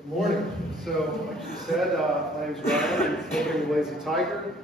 Good morning. So, like you said, uh, my name's Ryan. I'm holding the Lazy Tiger,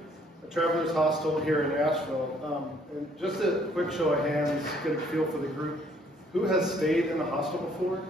a traveler's hostel here in Asheville. Um, and just a quick show of hands, get a feel for the group. Who has stayed in the hostel before?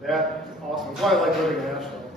That awesome. That's why I like living in Asheville.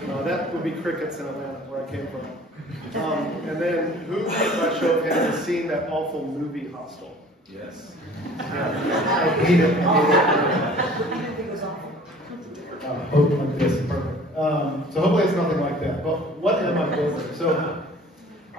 You know, that would be crickets in Atlanta, where I came from. Um, and then who, by show of hands, has seen that awful movie Hostel? Yes. I hate it. I hate it. Uh, hope like this, perfect. Um, so hopefully it's nothing like that. But what am I building? So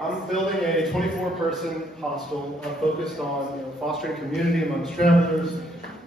I'm building a 24-person hostel uh, focused on you know, fostering community amongst travelers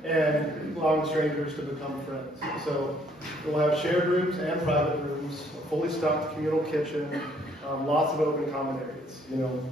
and allowing strangers to become friends. So we'll have shared rooms and private rooms, a fully stocked communal kitchen, um, lots of open common areas. You know,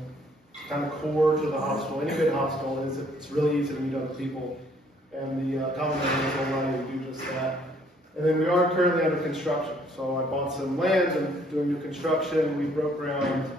kind of core to the hostel. Any good hostel is it's really easy to meet other people, and the uh, common areas allow you to do just that. And then we are currently under construction. So I bought some land and doing new construction. We broke ground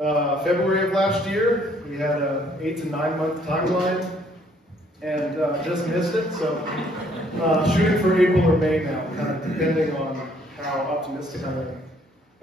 uh, February of last year. We had a eight to nine month timeline and uh, just missed it. So uh, shooting for April or May now, kind of depending on how optimistic I am.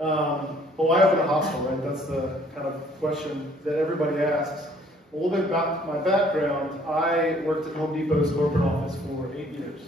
Um, but why open a hostel, right? That's the kind of question that everybody asks. A little bit about my background. I worked at Home Depot's corporate office for eight years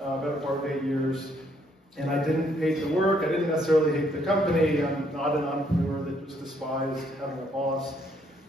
uh, better part of eight years. And I didn't hate the work. I didn't necessarily hate the company. I'm not an entrepreneur that just despised having a boss.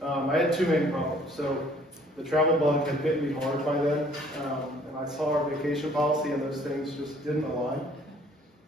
Um, I had two main problems. So the travel bug had bit me hard by then, um, and I saw our vacation policy, and those things just didn't align.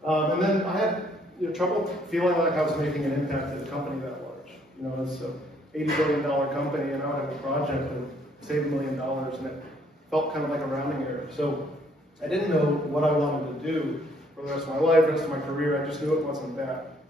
Um, and then I had you know, trouble feeling like I was making an impact at a company that large. You know, it's an $80 billion company, and I would have a project that save a million dollars, and it felt kind of like a rounding error. So I didn't know what I wanted to do for the rest of my life, rest of my career. I just knew it wasn't that.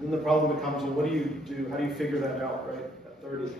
Then the problem becomes, well, what do you do? How do you figure that out, right, at 30?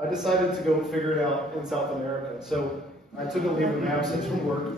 I decided to go figure it out in South America. So I took a leave of absence from work.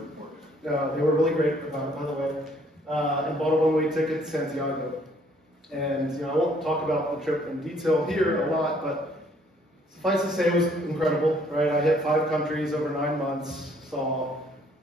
Uh, they were really great about it, by the way. Uh, and bought a one-way ticket to Santiago. And you know, I won't talk about the trip in detail here a lot, but suffice to say, it was incredible, right? I hit five countries over nine months, saw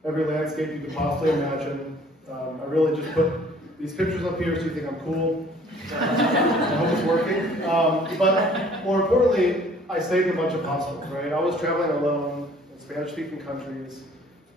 every landscape you could possibly imagine. Um, I really just put these pictures up here so you think I'm cool. I hope it's working. Um, but more importantly, I stayed in a bunch of hostels, right? I was traveling alone in Spanish-speaking countries,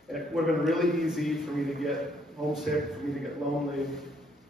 and it would have been really easy for me to get homesick, for me to get lonely. You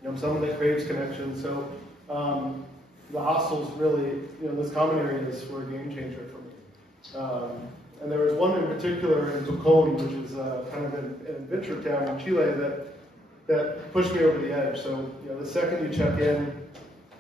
know, I'm someone that craves connection, so um, the hostels really, you know, those common areas were a game changer for me. Um, and there was one in particular in Pucón, which is uh, kind of an, an, adventure town in Chile that that pushed me over the edge. So you know, the second you check in,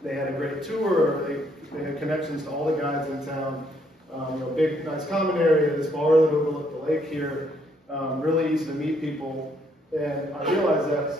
they had a great tour. They they had connections to all the guides in town. Um, you know, big, nice common area, this bar that overlooked the lake here. Um, really easy to meet people, and I realized that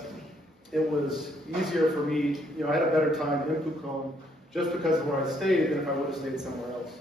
it was easier for me. You know, I had a better time in Pucón just because of where I stayed than if I would have stayed somewhere else.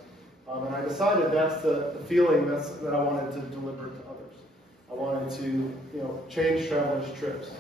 Um, and I decided that's the, the feeling that's, that I wanted to deliver to others. I wanted to, you know, change travelers' trips.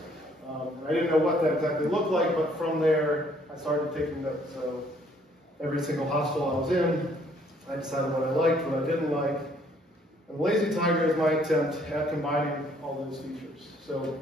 Um, I didn't know what that exactly looked like, but from there, I started taking notes. So every single hostel I was in, I decided what I liked, what I didn't like. And Lazy Tiger is my attempt at combining all those features. So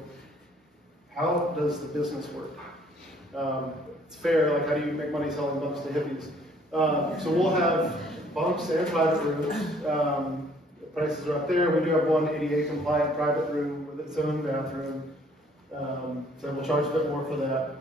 how does the business work? Um, it's fair, like how do you make money selling bumps to hippies? Um, so we'll have bunks and private rooms. Um, the prices are up there. We do have one ADA compliant private room with its own bathroom. Um, so we'll charge a bit more for that.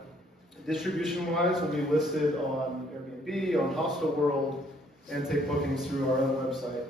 Distribution wise, we'll be listed on Airbnb, on Hostel World, and take bookings through our own website.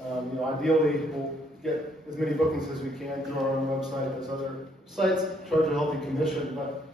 Um, you know, ideally, we'll get as many bookings as we can through our own website as other sites charge a healthy commission, but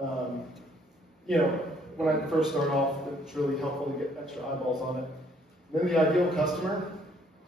um, you know, when I first start off, it's really helpful to get extra eyeballs on it. Then the ideal customer,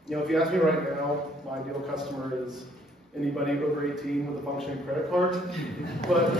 you know, if you ask me right now, my ideal customer is anybody over 18 with a functioning credit card. But,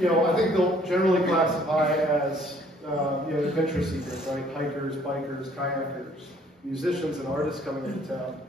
you know, I think they'll generally classify as, uh, you know, adventure seekers, right? Hikers, bikers, kayakers, musicians and artists coming into town.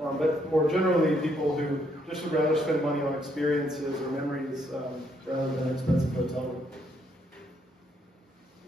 Um, but more generally, people who just would rather spend money on experiences or memories um, rather than an expensive hotel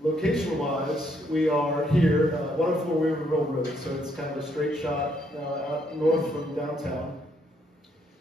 room. Location-wise, we are here, uh, 104 Weaverville Road, so it's kind of a straight shot uh, out north from downtown.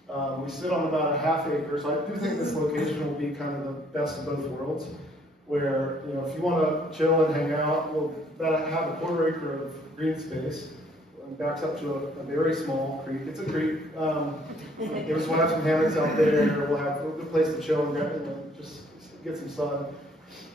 Um, we sit on about a half acre, so I do think this location will be kind of the best of both worlds. Where, you know, if you want to chill and hang out, we'll have a quarter acre of green space. And backs up to a, a very small creek. It's a creek. Um, we'll have some hammocks out there. We'll have a good place to chill and just get some sun.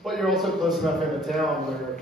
But you're also close enough into town where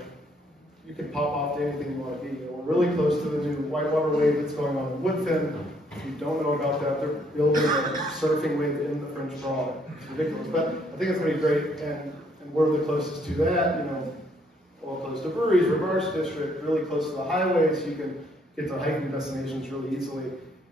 you can pop off to anything you want to be. We're really close to the new whitewater wave that's going on in Woodfin. If you don't know about that, they're building a surfing wave in the French Broad. It's ridiculous, but I think it's going to be great. And, and we're the closest to that, you know, all close to breweries, River Arts District, really close to the highway, so you can get to hiking destinations really easily.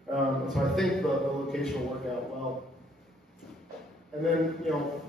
Um, so I think the, the location will work out well. And then, you know,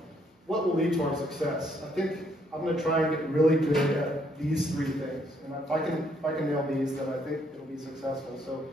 what will lead to our success? I think I'm going to try and get really good at these three things. And if I can, if I can nail these, then I think it'll be successful. So,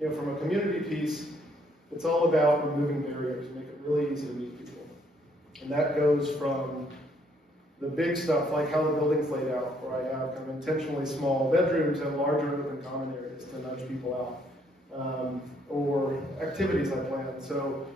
you know, from a community piece, it's all about removing barriers, make it really easy to meet people. And that goes from the big stuff, like how the building's laid out, where I have kind of intentionally small bedrooms and larger open common areas to nudge people out, um, or activities I plan. So,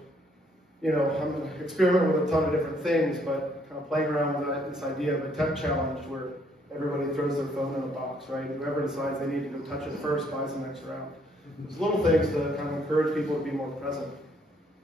you know, I'm experimenting with a ton of different things, but kind of playing around with this idea of a tech challenge where everybody throws their phone in a box, right? Whoever decides they need to go touch it first buys the next round. There's little things to kind of encourage people to be more present.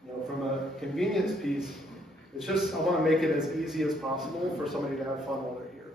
You know, from a convenience piece, it's just, I want to make it as easy as possible for somebody to have fun while they're here.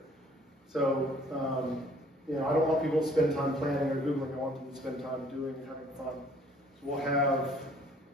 So, um, you know, I don't want people to spend time planning or Googling. I want them to spend time doing and having fun. So we'll have,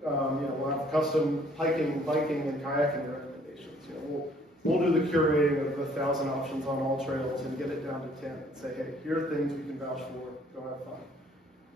um, you know, we'll have custom hiking, biking, and kayaking recommendations. You know, we'll, we'll do the curating of the thousand options on AllTrails and get it down to 10 and say, hey, here are things we can vouch for. Go have fun.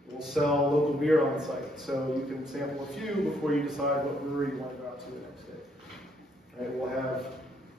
We'll sell local beer on site, so you can sample a few before you decide what brewery you want to go out to the next day. Right? We'll have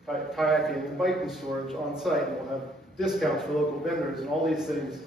kayaking and biking storage on site. and We'll have discounts for local vendors and all these things.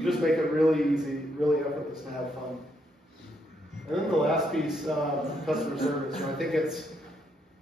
Just make it really easy, really effortless to have fun. And then the last piece, um, customer service. I think it's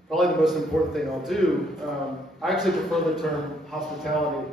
probably the most important thing I'll do. Um, I actually prefer the term hospitality.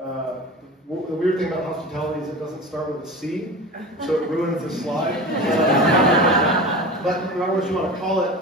Uh, the weird thing about hospitality is it doesn't start with a C, so it ruins the slide. Uh, but no matter what you want to call it,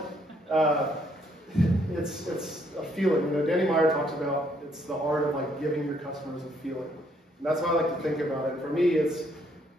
uh, it's it's a feeling. You know, Danny Meyer talks about it's the art of like giving your customers a feeling, and that's how I like to think about it. For me, it's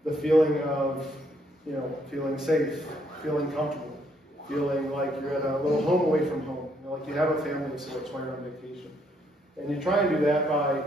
the feeling of you know feeling safe, feeling comfortable, feeling like you're at a little home away from home, you know, like you have a family of sorts while you're on vacation, and you try and do that by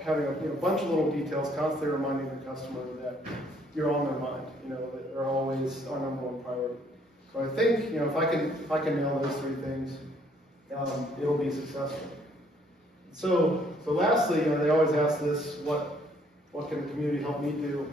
having a you know, bunch of little details, constantly reminding the customer that you're on their mind. You know, that they're always our number one priority. So I think you know if I can if I can nail those three things um, it'll be successful. So, so lastly, you know, they always ask this, what, what can the community help me do?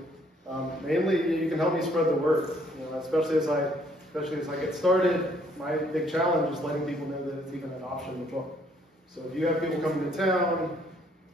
Um, mainly, you can help me spread the word, you know, especially as I, especially as I get started. My big challenge is letting people know that it's even an option to book. So if you have people coming to town,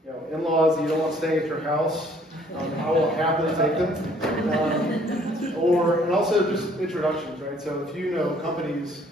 you know, in-laws you don't want staying at your house, um, I will happily take them. Um, or, and also just introductions, right? So if you know companies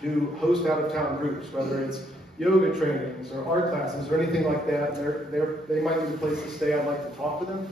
do host out-of-town groups, whether it's yoga trainings or art classes or anything like that. They're, they're, they might need a place to stay. I'd like to talk to them.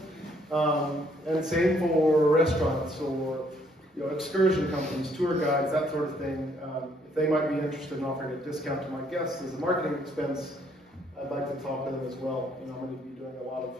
Um, and same for restaurants or you know, excursion companies, tour guides, that sort of thing. Um, if they might be interested in offering a discount to my guests as a marketing expense, I'd like to talk to them as well. You know, I'm going to be doing a lot of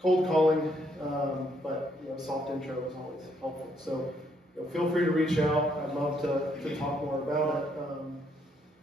cold calling, um, but you know, soft intro is always helpful. So you know, feel free to reach out. I'd love to, to talk more about it. Um,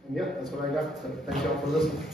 and yeah, that's what I got. So thank y'all for listening.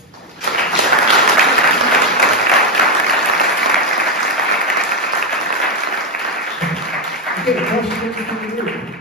Okay, questions from the group?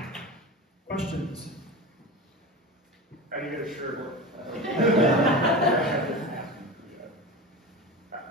Questions? How do you get a shirt?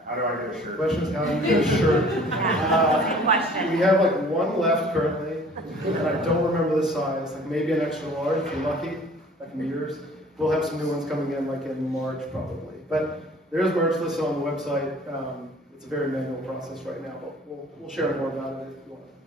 How do I get a shirt? Questions? How do you get a shirt? Yeah, question. We have like one left currently and I don't remember the size, like maybe an extra large if you're lucky, like meters. We'll have some new ones coming in like in March probably. But there is merch listed on the website. Um, it's a very manual process right now, but we'll, we'll share more about it if you want, want to order.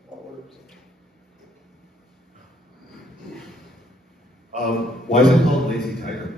Um, why is it called Lazy Tiger?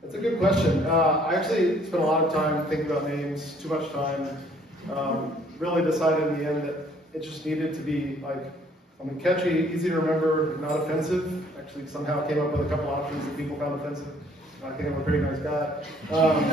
That's a good question. Uh, I actually spent a lot of time thinking about names, too much time. Um, really decided in the end that it just needed to be like mean, catchy, easy to remember, not offensive. Actually, somehow came up with a couple options that people found offensive. I think I'm a pretty nice guy. Um,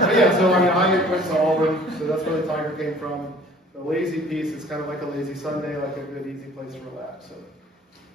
but yeah, so I mean, I went to Auburn, so that's where the tiger came from. The lazy piece is kind of like a lazy Sunday, like a good, easy place to relax. So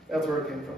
that's where it came from.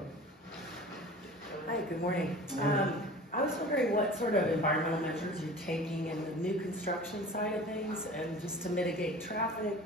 Hi, good morning. Um, I was wondering what sort of environmental measures you're taking in the new construction side of things and just to mitigate traffic?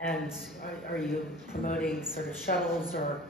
And are, are you promoting sort of shuttles or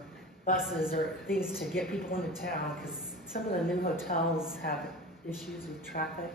buses or things to get people into town? Because some of the new hotels have issues with traffic.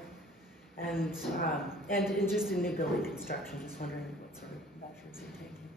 And, um, and in just in new building construction, just wondering what sort of measures you're taking.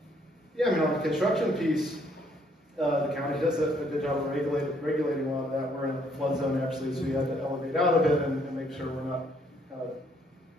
Yeah, I mean, on the construction piece, uh, the county does a, a good job of regulating, regulating a lot of that. We're in a flood zone actually, so we had to elevate out of it and, and make sure we're not uh,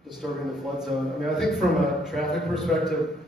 disturbing the flood zone. I mean, I think from a traffic perspective,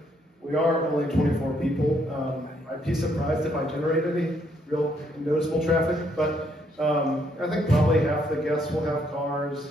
we are only 24 people. Um, I'd be surprised if I generate any real noticeable traffic, but um, I think probably half the guests will have cars.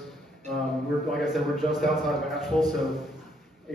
Um, we're, like I said, we're just outside of Asheville, so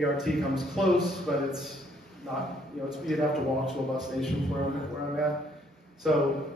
ART comes close, but it's not, you know, it's, you'd have to walk to a bus station where I'm, where I'm at. So,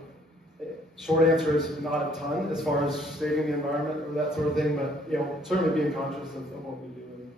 short answer is not a ton as far as saving the environment or that sort of thing, but, you know, certainly being conscious of, of what we do and,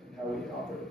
and how we operate.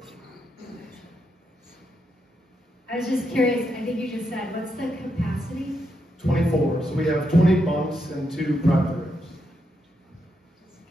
I was just curious, I think you just said, what's the capacity? 24, so we have 20 bunks and two private rooms.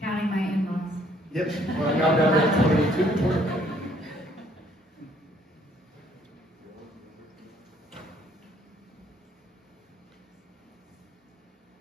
Counting my in-laws. Yep, we're now down to 22, 20.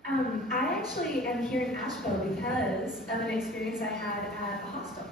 Um, I actually am here in Asheville because of an experience I had at a hostel.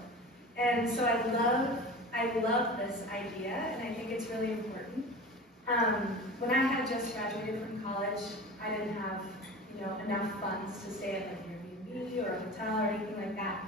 And so I love, I love this idea, and I think it's really important. Um, when I had just graduated from college, I didn't have, you know, enough funds to stay at like an Airbnb or a hotel or anything like that.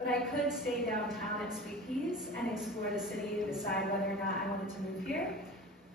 But I could stay downtown at Sweet Peas and explore the city and decide whether or not I wanted to move here.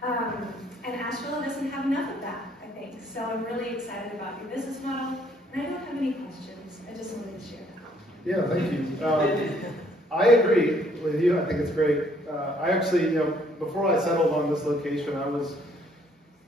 Um, and Asheville doesn't have enough of that, I think. So I'm really excited about your business model. And I don't have any questions. I just wanted to share that. Yeah, thank you. Um, I agree with you. I think it's great. Uh, I actually, you know, before I settled on this location, I was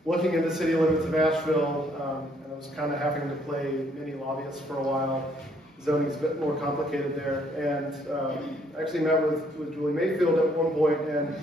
looking at the city limits of Asheville, um, and I was kind of having to play mini lobbyist for a while. Zoning's a bit more complicated there, and um, I actually met with, with Julie Mayfield at one point, and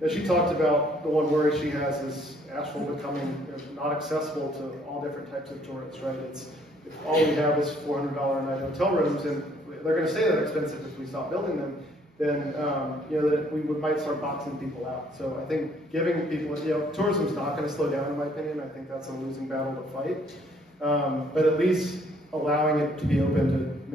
you know, she talked about the one worry she has is Asheville becoming you know, not accessible to all different types of tourists, right? It's if all we have is $400 a night hotel rooms, and they're going to stay that expensive if we stop building them, then um, you know that we might start boxing people out. So I think giving people, you know, tourism's not going to slow down in my opinion. I think that's a losing battle to fight. Um, but at least allowing it to be open to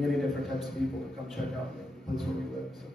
many different types of people to come check out the place where we live. So.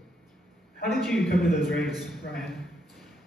How did you come to those rates, Ryan?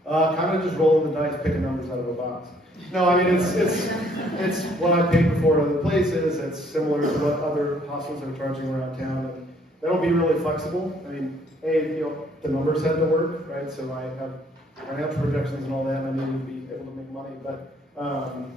Uh, kind of just rolling the dice, picking numbers out of a box. No, I mean it's it's it's what I've paid before at other places. It's similar to what other hostels are charging around town, and that'll be really flexible. I mean, a you know the numbers had to work, right? So I have financial projections and all that, and I need to be able to make money. But um,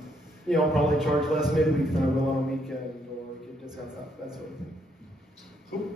you know, I'll probably charge less midweek than I will on a weekend, or give discounts out, that sort of thing. Cool.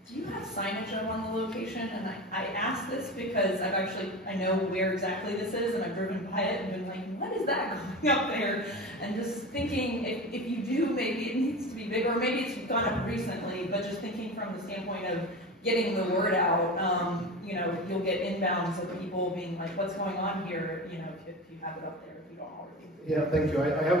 Do you have signage up on the location? And I, I ask this because I've actually, I know where exactly this is and I've driven by it and been like, what is that going up there? And just thinking, if, if you do, maybe it needs to be bigger, or maybe it's gone up recently, but just thinking from the standpoint of getting the word out, um, you know, you'll get inbounds of people being like, what's going on here, you know, if, if you have it up there, if you don't already. Yeah, thank you. I, I have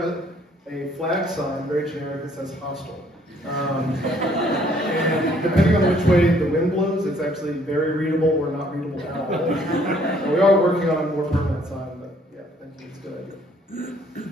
a, a flag sign, very generic, that says hostile. Um, and depending on which way the wind blows, it's actually very readable or not readable at all. We are working on a more permanent sign, but yeah, thank you. It's a good idea.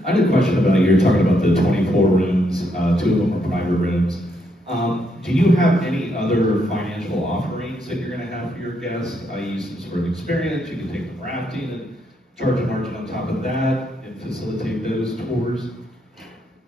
I had a question about. You're talking about the 24 rooms, uh, two of them are private rooms. Um, do you have any other financial offerings that you're going to have for your guests? I.e., some sort of experience. You can take them rafting and charge a margin on top of that and facilitate those tours.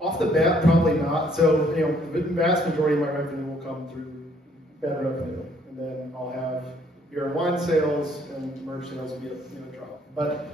Off the bat, probably not. So, you know, the vast majority of my revenue will come through bed revenue, and then I'll have beer and wine sales and merch sales will be a you know drop. But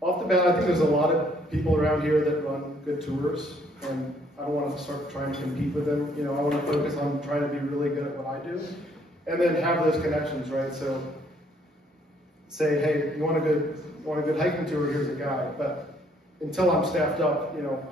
off the bat, I think there's a lot of people around here that run good tours, and I don't want to start trying to compete with them. You know, I want to focus on trying to be really good at what I do, and then have those connections, right? So, say, hey, you want a good want a good hiking tour, here's a guy. But until I'm staffed up, you know,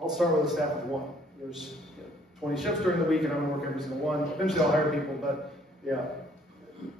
I'll start with a staff of one. There's you know, 20 shifts during the week, and I'm gonna work every single one. Eventually, I'll hire people, but yeah,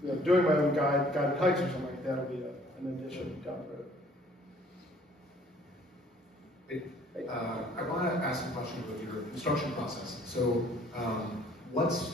you know, doing my own guide, guided hikes or something like that will be a, an addition down the road. Uh, I want to ask a question about your construction process. So, um, what's,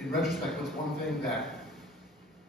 in retrospect, what's one thing that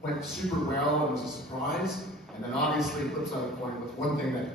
went super well and was a surprise? And then obviously, flip side of the coin, what's one thing that,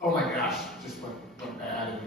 oh my gosh, just went, went bad? And,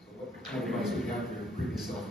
so what kind of advice would you have your previous self?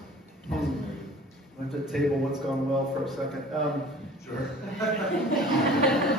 Have to table what's gone well for a second. Um, Sure.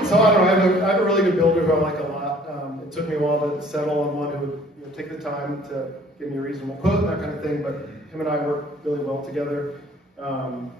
So I don't know, I have a, I have a really good builder who I like a lot. Um, it took me a while to settle on one who would you know, take the time to give me a reasonable quote and that kind of thing, but him and I work really well together. Um,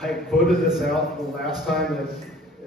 I quoted this out the last time at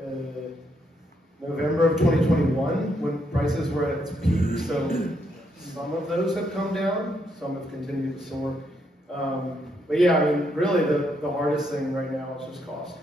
uh, November of 2021 when prices were at its peak. So some of those have come down, some have continued to soar. Um, but yeah, I mean, really the, the hardest thing right now is just cost.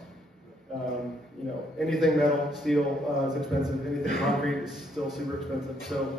Um, you know, anything metal, steel uh, is expensive. Anything concrete is still super expensive. So,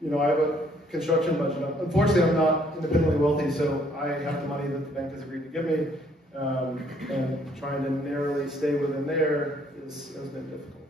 you know, I have a construction budget. Unfortunately, I'm not independently wealthy, so I have the money that the bank has agreed to give me. Um, and trying to narrowly stay within there is, has been difficult.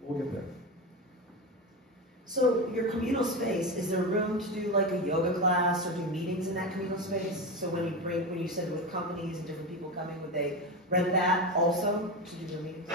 We'll get there. So your communal space, is there room to do like a yoga class or do meetings in that communal space? So when you bring, when you said with companies and different people coming, would they rent that also to do meetings?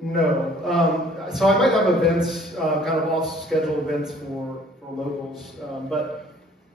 No. Um, so I might have events, uh, kind of off-schedule events for, for locals, um, but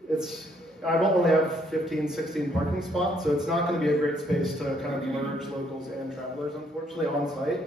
it's, I don't only have 15, 16 parking spots, so it's not going to be a great space to kind of merge locals and travelers, unfortunately, on site.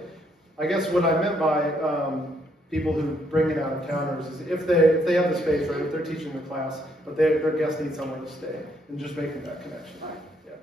I guess what I meant by um, people who bring in out of towners is if they if they have the space, right, if they're teaching the class, but they, their guests need somewhere to stay, and just making that connection. Yeah.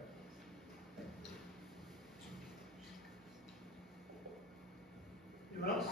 Anyone else?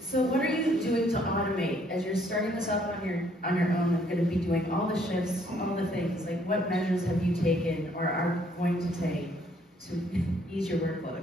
So what are you doing to automate, as you're starting this up on your, on your own, and gonna be doing all the shifts, all the things, like what measures have you taken or are going to take to ease your workload?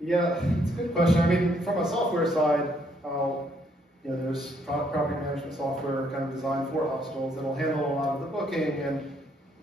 Yeah, it's a good question. I mean, from a software side, you know, there's property management software kind of designed for hostels that'll handle a lot of the booking and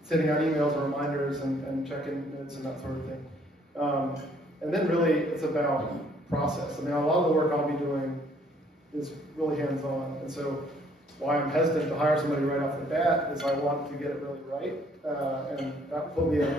sending out emails or reminders and, and check-in minutes and that sort of thing. Um, and then really, it's about process. I mean, a lot of the work I'll be doing is really hands-on, and so why I'm hesitant to hire somebody right off the bat is I want to get it really right, uh, and that will be a,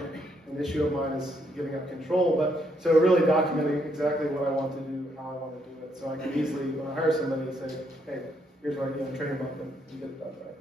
an issue of mine is giving up control. But so really documenting exactly what I want to do, how I want to do it, so I can easily when I hire somebody say, hey, here's what I you know, train them up and, and get it done right.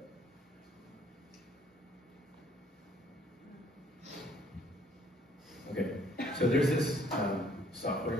Okay, so there's this um, software,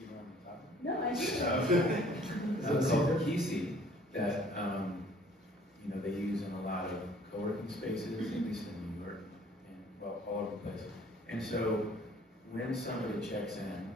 you know No, I what I'm talking about? Uh, called Kisi that, um, you know, they use in a lot of co-working spaces, at least in New York, and, well, all over the place. And so, when somebody checks in,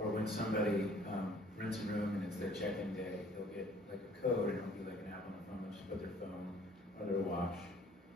or when somebody um, rents a room and it's their check-in day, they'll get like a code, and it'll be like an app on the phone, they'll just put their phone or their watch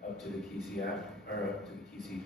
up to the Kisi app, or up to the Kisi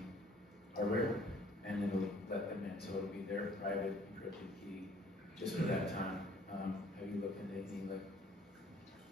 hardware, and it'll let them in, so it'll be their private encrypted key just for that time. Um, have you looked into any like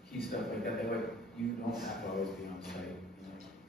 key stuff like that? That way you don't have to always be on site.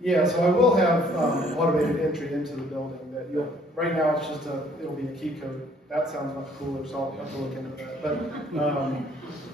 Yeah, so I will have um, automated entry into the building that you'll, right now it's just a, it'll be a key code. That sounds much cooler, so I'll have to look into that. But, um,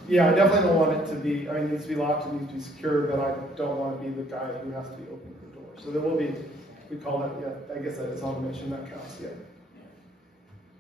yeah, I definitely don't want it to be, I mean, it needs to be locked, it needs to be secure, but I don't want to be the guy who has to be opening the door. So there will be, we call that, yeah, I guess that is automation, that counts, yeah.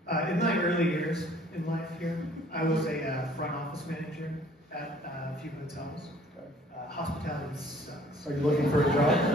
Uh, in my early years in life here, I was a uh, front office manager at uh, a few hotels. Uh, hospitality sucks. Are you looking for a job? I'm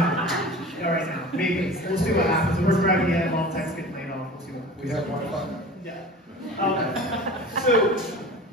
not. All right now, maybe. We'll see what happens. We're driving in, all techs getting laid off. We'll see what happens. We have Wi-Fi. Yeah. Um, so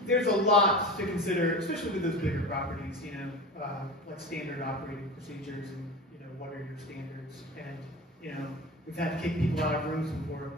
there's a lot to consider, especially with those bigger properties. You know, uh, like standard operating procedures, and you know what are your standards. And you know, we've had to kick people out of rooms before.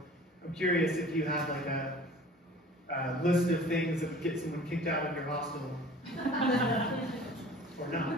I'm curious if you have like a, a list of things that would get someone kicked out of your hostel, or not.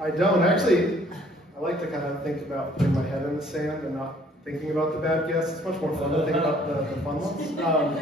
I don't. Actually, I like to kind of think about putting my head in the sand and not thinking about the bad guests. It's much more fun to think about the, the fun ones. Um,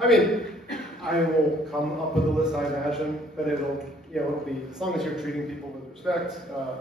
I mean, I will come up with a list, I imagine, but it'll, you know, it'll be, as long as you're treating people with respect, uh,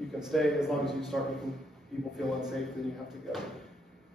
you can stay. As long as you start making people feel unsafe, then you have to go.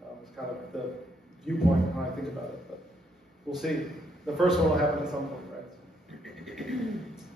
Um, it's kind of the viewpoint how I think about it, but we'll see. The first one will happen at some point, right?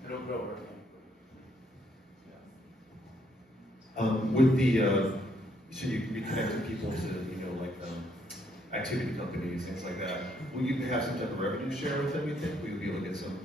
I don't go over. Um, with the, uh, so you can be connecting people to, you know, like, um, activity companies, things like that. Will you have some type of revenue share with them, you think? Will you be able to get some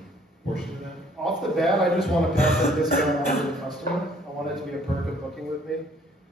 portion of that? Off the bat, I just want to pass that discount on to the customer. I want it to be a perk of booking with me.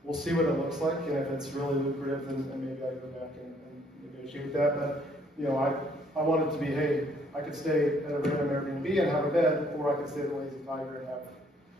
We'll see what it looks like, and if it's really lucrative, then, then maybe I go back and, and negotiate that. But, you know, I, I want it to be, hey, I could stay at a random Airbnb and have a bed, or I could stay at the Lazy Tiger and have,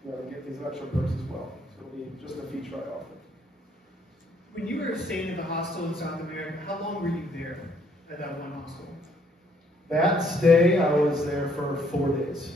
you know, get these extra perks as well. So it'll be just a feature I offer. When you were staying at the hostel in South America, how long were you there at that one hostel? That stay, I was there for four days.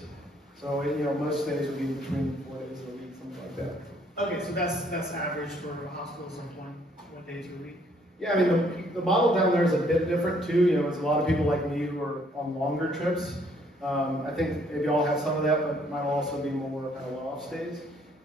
So, you know, most stays would be between four days a week, something like that. Okay, so that's that's average for hospitals like one one day to a week. Yeah, I mean, the, the model down there is a bit different too. You know, it's a lot of people like me who are on longer trips. Um, I think maybe I'll have some of that, but mine will also be more kind of one-off stays.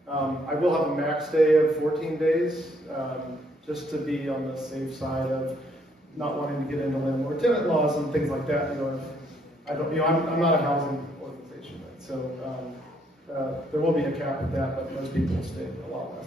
Um, I will have a max day of 14 days, um, just to be on the safe side of not wanting to get into landlord tenant laws and things like that. You know, I don't, you know, I'm, I'm not a housing organization, right? So um, uh, there will be a cap at that, but most people will stay a lot less.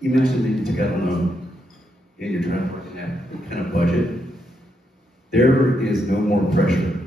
You mentioned that you took out a, and you're trying to work in that kind of budget. There is no more pressure,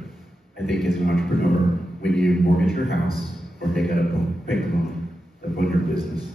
I think, as an entrepreneur, when you mortgage your house or out a bank loan to run your business.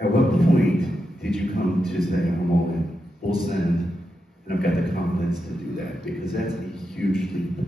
At what point did you come to say, I'm all in, full send, and I've got the confidence to do that? Because that's a huge leap.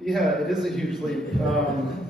Yeah, it is a huge leap. Um,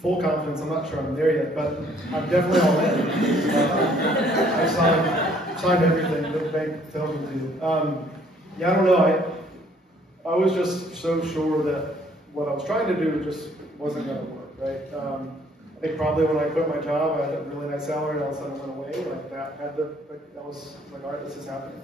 full confidence, I'm not sure I'm there yet, but I'm definitely all in. Uh, I signed, signed everything that the bank tells me to. Um, yeah, I don't know. I, I was just so sure that what I was trying to do just wasn't going to work, right? Um, I think probably when I quit my job, I had a really nice salary, and all of a sudden went away. Like that had to, like, that was like, all right, this is happening.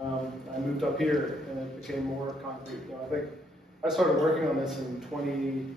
Um, I moved up here, and it became more concrete. You know, I think I started working on this in 20.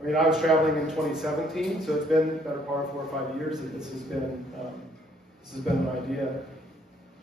I mean, I was traveling in 2017, so it's been better part of four or five years that this has been um, this has been an idea.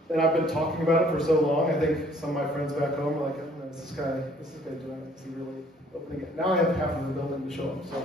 And I've been talking about it for so long. I think some of my friends back home are like, this guy? Is this guy doing it? Is he really opening it?" Now I have half of the building to show him, so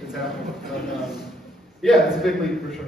it's happening. But, um, yeah, it's a big leap for sure.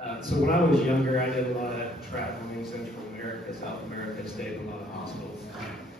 Uh, so when I was younger, I did a lot of traveling in Central America, South America, stayed in a lot of hospitals.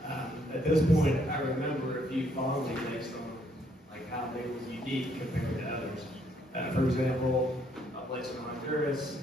Um, at this point, I remember a few fondly based on like how they were unique compared to others. Uh, for example, a place in Honduras,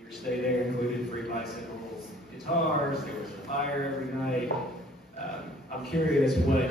your stay there included free bicycles, guitars, there was a fire every night. Um, I'm curious what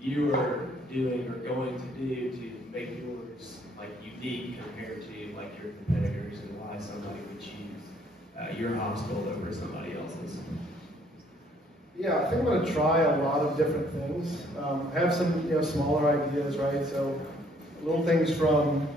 you are doing or going to do to make yours like unique compared to like your competitors and why somebody would choose uh, your hospital over somebody else's. Yeah, I think I'm going to try a lot of different things. Um, I have some, you know, smaller ideas, right? So, little things from,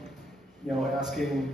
you know, asking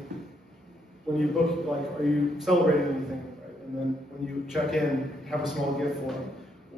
when you book, like, are you celebrating anything? And then when you check in, have a small gift for them,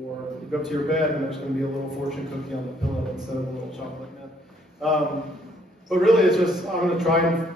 or you go up to your bed and there's going to be a little fortune cookie on the pillow instead of a little chocolate mint. Um, but really, it's just I'm going to try and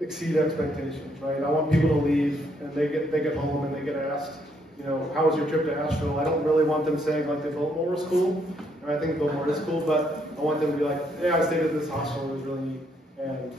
exceed expectations, right? I want people to leave and they get they get home and they get asked you know, how was your trip to Asheville? I don't really want them saying like the Biltmore was cool. And I think Biltmore is cool, but I want them to be like, yeah, I stayed at this hostel, it was really neat, and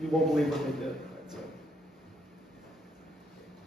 you won't believe what they did.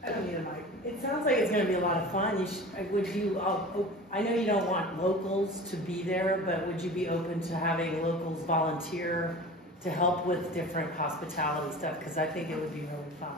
I don't need a mic. It sounds like it's going to be a lot of fun. You should, would you? I'll, I know you don't want locals to be there, but would you be open to having locals volunteer to help with different hospitality stuff? Because I think it would be really fun.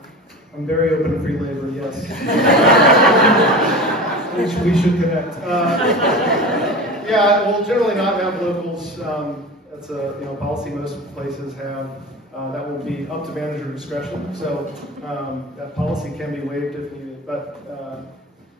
I'm very open to free labor, yes. we, should, we should connect. Uh, yeah, we'll generally not have locals. Um, that's a you know policy most places have. Uh, that will be up to manager discretion. So um, that policy can be waived if needed. But uh,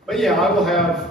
but yeah, I will have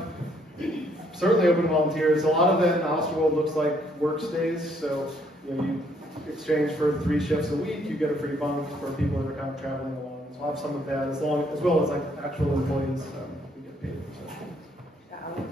certainly open volunteers. A lot of that in the hospital world looks like work stays. So you know you exchange for three shifts a week, you get a free bunk for people that are kind of traveling along. So I'll have some of that as long, as well as like actual employees, um, who get paid. So.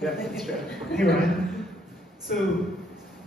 Yeah, that's right. Hey Ryan, so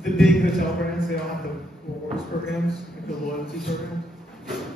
the big hotel brands, they all have the rewards programs, the loyalty program.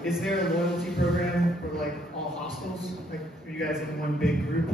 Is there a loyalty program for like all hostels? Like, are you guys in one big group?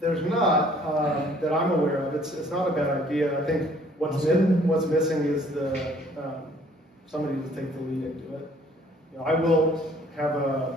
There's not, uh, that I'm aware of. It's, it's not a bad idea. I think what's in, what's missing is the, um, somebody to take the lead into it. You know, I will have a,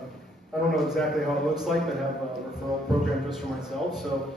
I don't know exactly how it looks like, but have a referral program just for myself. So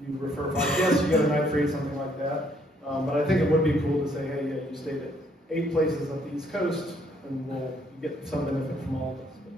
you refer five guests, you get a night free, something like that. Um, but I think it would be cool to say, hey, yeah, you stayed at eight places up the East Coast, and we'll get some benefit from all of us. But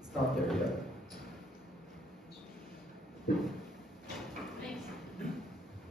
it's not there yet. Thanks.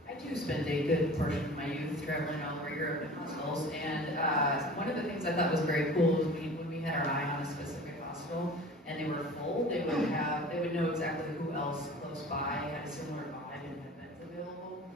I too spent a good portion of my youth traveling all over Europe in hostels, and uh, one of the things I thought was very cool was we, when we had our eye on a specific hostel and they were full, they would have, they would know exactly who else close by had a similar vibe and had beds available.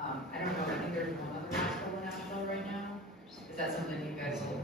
Um, I don't know, I think there's one other hostel in Asheville right now. Is that something you guys will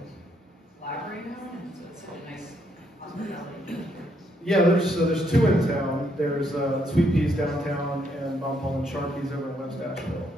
collaborate on? And so it's such a nice hospitality. Yeah, there's so there's two in town. There's uh, Sweet Peas downtown and Bon Paul and Sharky's over in West Asheville.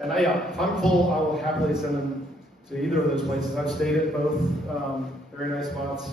And I, yeah, if I'm full, I will happily send them to either of those places. I've stayed at both, um, very nice spots.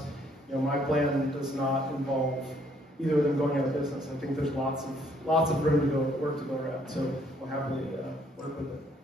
You know, my plan does not involve either of them going out of business. I think there's lots of lots of room to go work to go around. So we'll happily uh, work with it.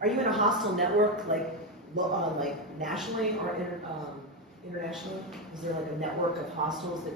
Are you in a hostel network, like, uh, like nationally or inter, um, internationally? Is there like a network of hostels that,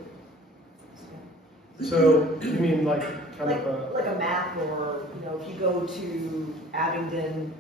So you mean like kind like, of a like a map or, you know, if you go to Abingdon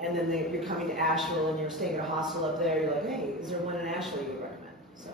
and then they, you're coming to Asheville and you're staying at a hostel up there, you're like, hey, is there one in Asheville you would recommend? So,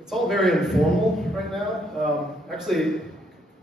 It's all very informal right now. Um, actually,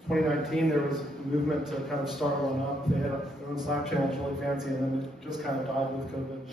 2019 there was a movement to kind of start one up. They had their own Slack channel, it's really fancy, and then it just kind of died with COVID.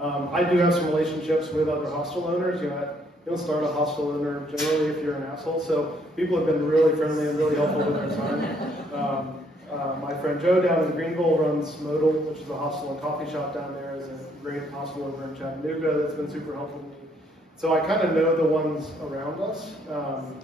Um, I do have some relationships with other hostel owners. You know, you don't start a hostel owner generally if you're an asshole. So people have been really friendly and really helpful with their time. Um, uh, my friend Joe down in Greenville runs Modal, which is a hostel and coffee shop down there. Is a great hostel over in Chattanooga that's been super helpful to me. So I kind of know the ones around us. Um,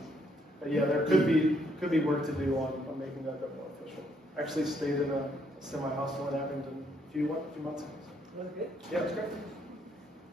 but yeah, there could be could be work to do on, on making that a bit more official. Actually, stayed in a semi hostel in Abingdon a few what, a few months ago. was it good? Yeah, it's great.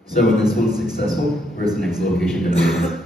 So when this one's successful, where's the next location gonna be?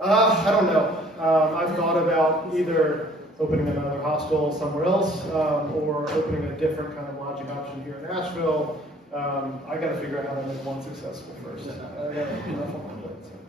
Uh, I don't know. Um, I've thought about either opening another hostel somewhere else um, or opening a different kind of lodging option here in Asheville. Um, I got to figure out how to make one successful first. I got enough on my plate. so.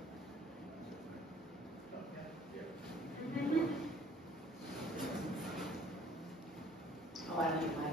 Oh, I like my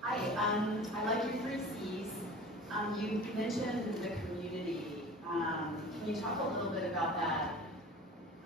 Hi, um, I like your three Cs. Um, you mentioned the community. Um, can you talk a little bit about that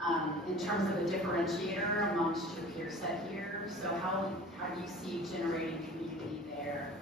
um, in terms of a differentiator amongst your peer set here? So how, how do you see generating community there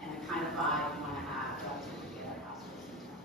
and the kind of vibe you want to have relative to the other hospitals in town?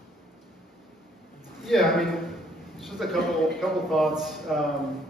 Yeah, I mean, just a couple couple thoughts. Um,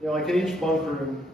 you know, like in each bunk room,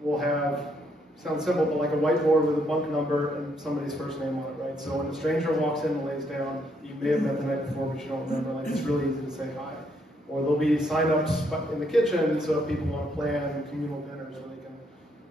we'll have sounds simple, but like a whiteboard with a bunk number and somebody's first name on it, right? So when a stranger walks in and lays down, you may have met the night before, but you don't remember. Like it's really easy to say hi. Or there'll be sign-ups in the kitchen, so if people want to plan communal dinners where they can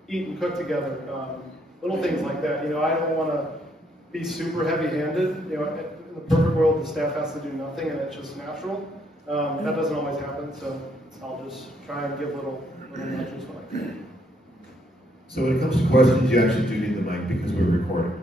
eat and cook together, um, little things like that. You know, I don't want to be super heavy-handed. You know, in the perfect world, the staff has to do nothing, and it's just natural. Um, that doesn't always happen, so I'll just try and give little little nudges when I can. So when it comes to questions, you actually do need the mic because we're recording.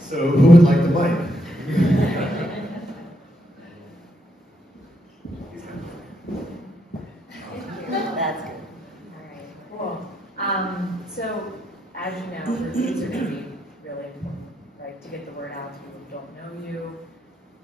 So who would like the mic? That's good. All right, cool. Um, so, as you know, reviews are gonna be really important, right, to get the word out to people who don't know you.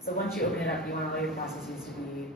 So once you open it up, you want all your processes to be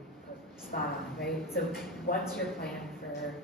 spot on, right? So what's your plan for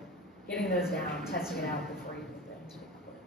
getting those down, testing it out before you move into the public?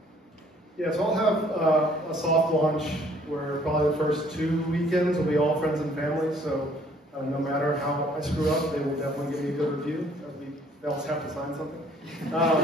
Yeah, so I'll have uh, a soft launch where probably the first two weekends will be all friends and family. So uh, no matter how I screw up, they will definitely give me a good review. Be, they'll have to sign something. Um,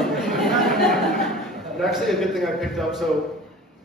and actually, a good thing I picked up. So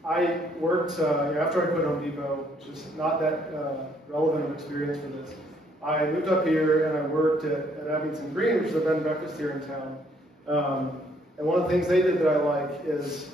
I worked, uh, after I quit Home Depot, which is not that uh, relevant of experience for this, I moved up here and I worked at, at Abbington Green, which is a bed and breakfast here in town. Um, and one of the things they did that I like is,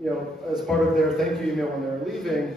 you know, as part of their thank you email when they were leaving,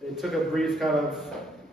they took a brief kind of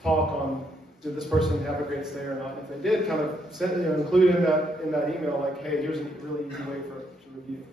talk on did this person have a great stay or not. If they did, kind of send, you know, include in that in that email like, hey, here's a really easy way for to review.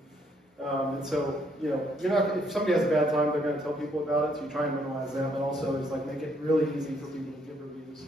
Um, and so, you know, you're not if somebody has a bad time, they're going to tell people about it. So you try and minimize that, but also it's like make it really easy for people to give reviews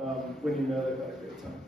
um, when you know they've had a great time.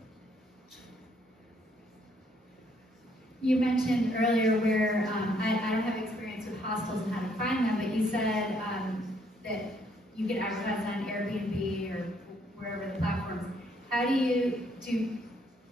You mentioned earlier where um, I, I don't have experience with hostels and how to find them, but you said um, that you can advertise on Airbnb or wherever the platforms. How do you do?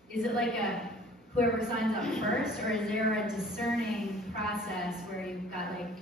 Is it like a whoever signs up first, or is there a discerning process where you've got like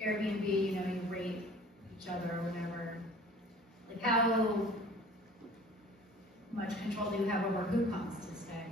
Airbnb, you know, you rate each other or whatever? Like how much control do you have over who comes to stay?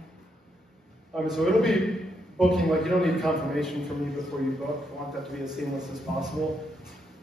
Um, so it'll be booking, like you don't need confirmation from me before you book. I want that to be as seamless as possible.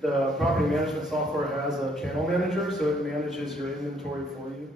The property management software has a channel manager, so it manages your inventory for you.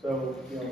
So, you know,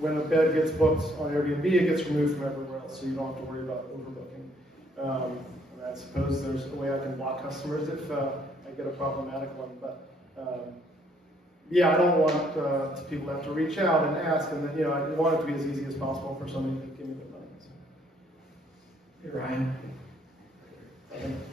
when a bed gets booked on Airbnb, it gets removed from everywhere else, so you don't have to worry about overbooking. Um, and I suppose there's a way I can block customers if uh, I get a problematic one, but um, yeah, I don't want uh, people to have to reach out and ask, and then, you know, I want it to be as easy as possible for somebody to give me the money. So. Hey, Ryan.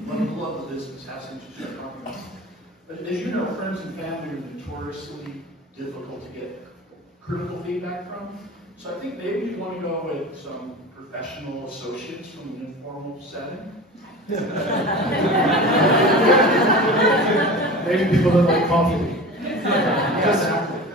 One love the business, how things you start talking about. But as you know, friends and family are notoriously difficult to get critical feedback from. So I think maybe you want to go with some professional associates from an informal setting. Maybe people that like coffee.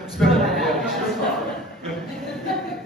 Spin it.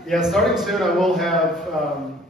Yeah, starting soon, I will have, um,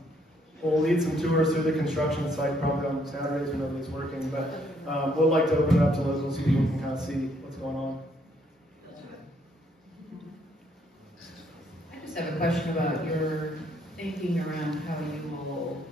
we'll lead some tours through the construction site, probably on Saturdays when nobody's working, but um, we'd like to open it up to locals so people can kind of see what's going on. Just have a question about your thinking around how you will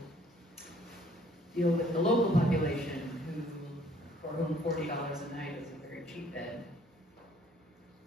deal with the local population who, for whom forty dollars a night is a very cheap bed.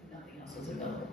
and Nothing else is available.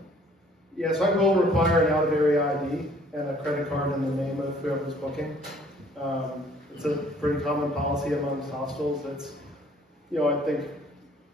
Yeah, so I will require an out-of-area ID and a credit card in the name of whoever's booking. Um, it's a pretty common policy amongst hostels. It's, you know, I think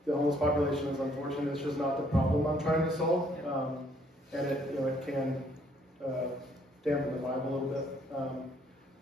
the homeless population is unfortunate. It's just not the problem I'm trying to solve. Um, and it, you know, it can uh, dampen the vibe a little bit. Um,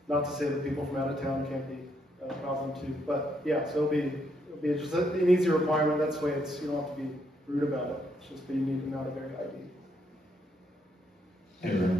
not to say that people from out of town can't be a problem too, but yeah, so it'll be, it'll be just an easy requirement. That's the way it's, you don't have to be rude about it. It's just that you need an out-of-area ID. Hey.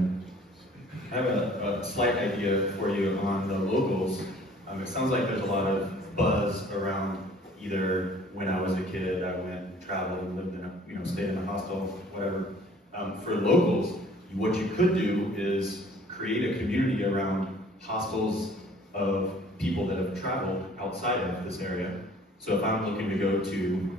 I have a, a slight idea for you on the locals. Um, it sounds like there's a lot of buzz around either when I was a kid, I went, traveled, and lived in a, you know, stayed in a hostel, whatever. Um, for locals, what you could do is create a community around hostels of people that have traveled outside of this area. So if I'm looking to go to you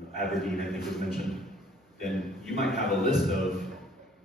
know, Aberdeen, I think was mentioned, then you might have a list of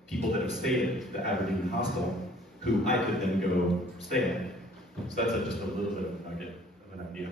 people that have stayed at the Aberdeen hostel who I could then go stay at. So that's a, just a little bit of a nugget of an idea.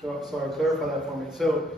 So, sorry, clarify that for me. So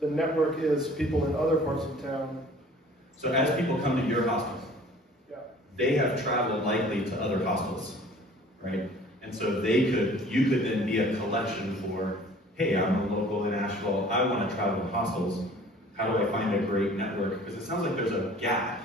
the network is people in other parts of town. So as people come to your hostels, Yeah. They have traveled likely to other hostels, right? And so they could, you could then be a collection for, hey, I'm a local in Asheville, I want to travel to hostels. How do I find a great network? Because it sounds like there's a gap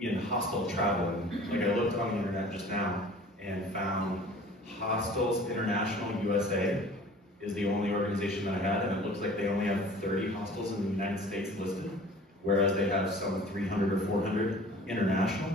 in hostel travel. Like I looked on the internet just now and found Hostels International USA is the only organization that I had, and it looks like they only have 30 hostels in the United States listed, whereas they have some 300 or 400 international.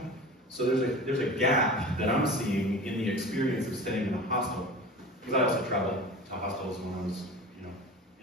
So there's a there's a gap that I'm seeing in the experience of staying in a hostel. Because I also traveled to hostels when I was, you know,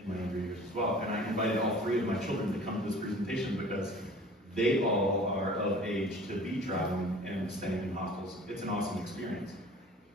in my younger years as well. And I invited all three of my children to come to this presentation because they all are of age to be traveling and staying in hostels. It's an awesome experience.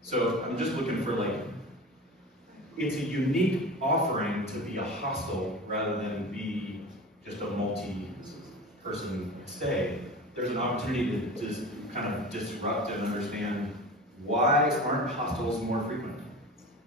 So I'm just looking for like, it's a unique offering to be a hostel rather than be just a multi-person stay. There's an opportunity to just kind of disrupt and understand why aren't hostels more frequent?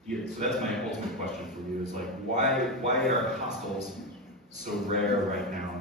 Yeah, so that's my ultimate question for you, is like, why, why are hostels so rare right now?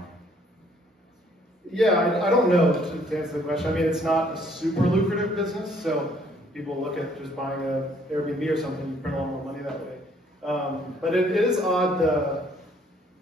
Yeah, I, I don't know to, to answer the question. I mean, it's not a super lucrative business, so people look at just buying a Airbnb or something, you print a lot more money that way. Um, but it, is odd the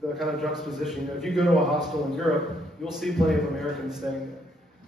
the kind of juxtaposition. You know, if you go to a hostel in Europe, you'll see plenty of Americans staying there,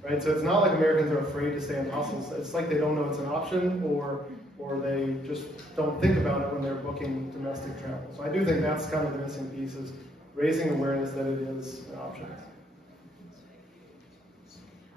right? So it's not like Americans are afraid to stay in hostels. It's like they don't know it's an option, or or they just don't think about it when they're booking domestic travel. So I do think that's kind of the missing piece is raising awareness that it is an option.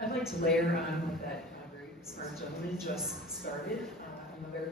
I'd like to layer on what that uh, very smart gentleman just started. Uh, I'm going to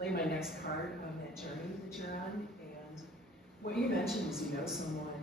lay my next card on that journey that you're on. And what you mentioned is you know someone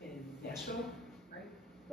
in Nashville?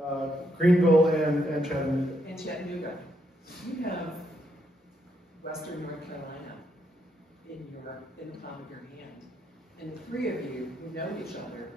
Uh, Greenville and, and Chattanooga. And Chattanooga. You have Western North Carolina in your in the palm of your hand. And the three of you who know each other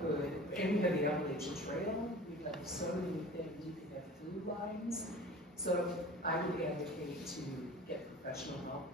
could, and we have the Appalachian Trail, we have so many things, you could have through lines. So I would advocate to get professional help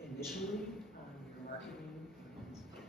initially on your marketing. And,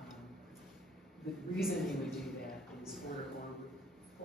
um, the reason you would do that is for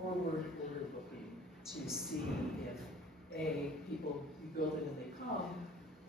forward order booking to see if A, people, you build it and they come,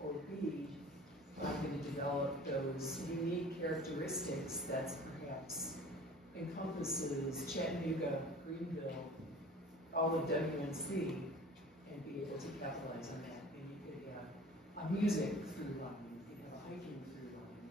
or B, I'm going to develop those unique characteristics that perhaps encompasses Chattanooga, Greenville, all of WNC, and be able to capitalize on that. And you could have a music through line, you could have a hiking through line,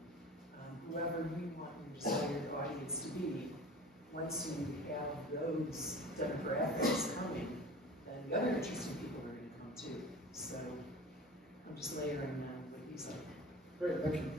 um, whoever you want your desired audience to be. Once you have those demographics coming, then the other interesting people are going to come too. So I'm just layering on what you said. Great, thank you.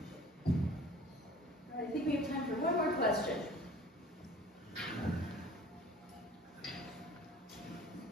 All right, I think we have time for one more question.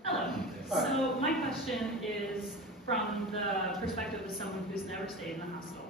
Hello. So my question is from the perspective of someone who's never stayed in a hostel.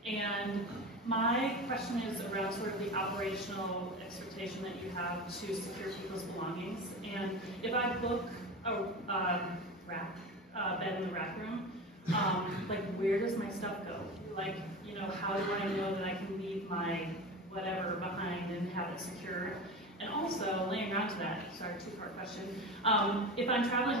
And my question is around sort of the operational expectation that you have to secure people's belongings. And if I book a um, rack, uh, bed in the rack room, um, like where does my stuff go? Like, you know, how do I know that I can leave my whatever behind and have it secured? And also, laying on to that, sorry, two-part question. Um, if I'm traveling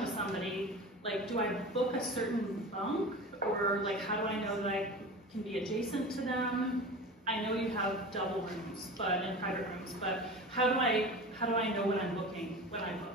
with somebody, like, do I book a certain bunk, or like, how do I know that I can be adjacent to them? I know you have double rooms, but and private rooms, but how do I how do I know when I'm booking when I book?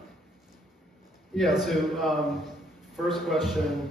Yeah. So um, first question.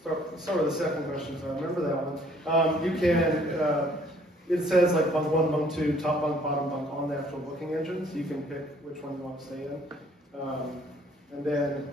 Start, start with the second question. So I remember that one. Um, you can. Uh, it says like bunk one, bunk two, top bunk, bottom bunk on the actual booking engine, so you can pick which one you want to stay in. Um, and then,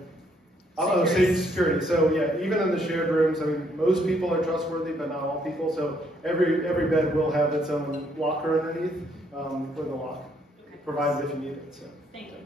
I don't safety security. So yeah, even in the shared rooms, I mean, most people are trustworthy, but not all people. So every every bed will have its own locker underneath um, with a lock, okay. provided if you need it. So. Thank you.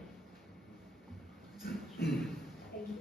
Thank you.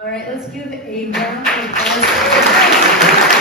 All right, let's give a round of applause.